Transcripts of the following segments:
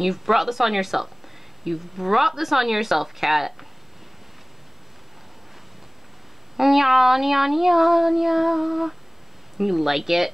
You've brought this on yourself. You've brought this on yourself, cat. Nya, nya, nya, nya. You like it?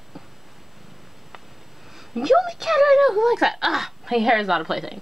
You only cat I know who likes that. Ah, my hair is not a plaything.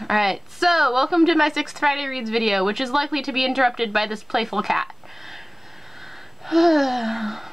Alright, so welcome to my 6th Friday Reads video, which is likely to be interrupted by this playful cat.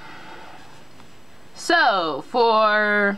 so, for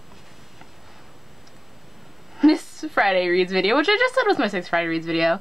this Friday Reads video, which I just said was my 6th Friday Reads video,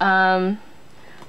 um,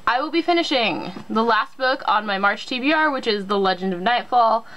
I will be finishing the last book on my March TBR, which is The Legend of Nightfall.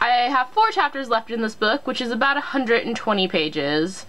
I have four chapters left in this book, which is about 120 pages.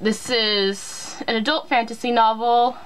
This is an adult fantasy novel.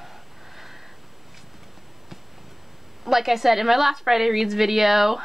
Like I said in my last Friday Reads video,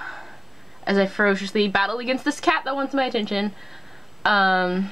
as I ferociously battle against this cat that wants my attention, um,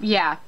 yeah.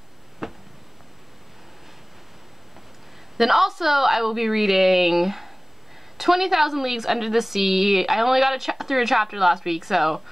Then also I will be reading 20,000 Leagues Under the Sea. I only got a through a chapter last week, so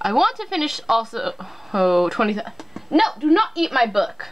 I want to finish also, oh, 20,000. No, do not eat my book.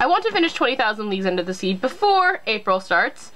I want to finish 20,000 Leagues Under the Sea before April starts.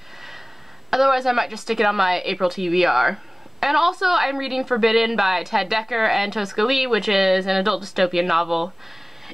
Otherwise, I might just stick it on my April TBR. And also, I'm reading Forbidden by Ted Dekker and Tosca Lee, which is an adult dystopian novel.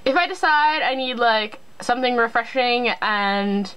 If I decide I need, like, something refreshing and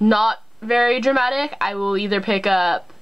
not very dramatic, I will either pick up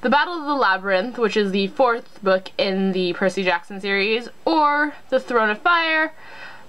The Battle of the Labyrinth, which is the fourth book in the Percy Jackson series, or The Throne of Fire,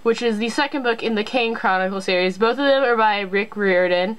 which is the second book in the Kane Chronicle series. Both of them are by Rick Riordan.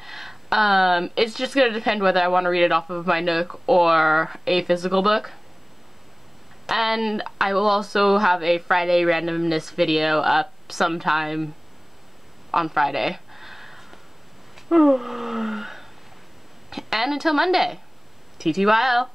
Um, it's just going to depend whether I want to read it off of my Nook or a physical book. And I will also have a Friday randomness video up sometime on Friday. and until Monday, TTYL.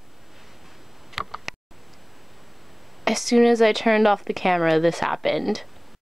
As soon as I turned off the camera, this happened.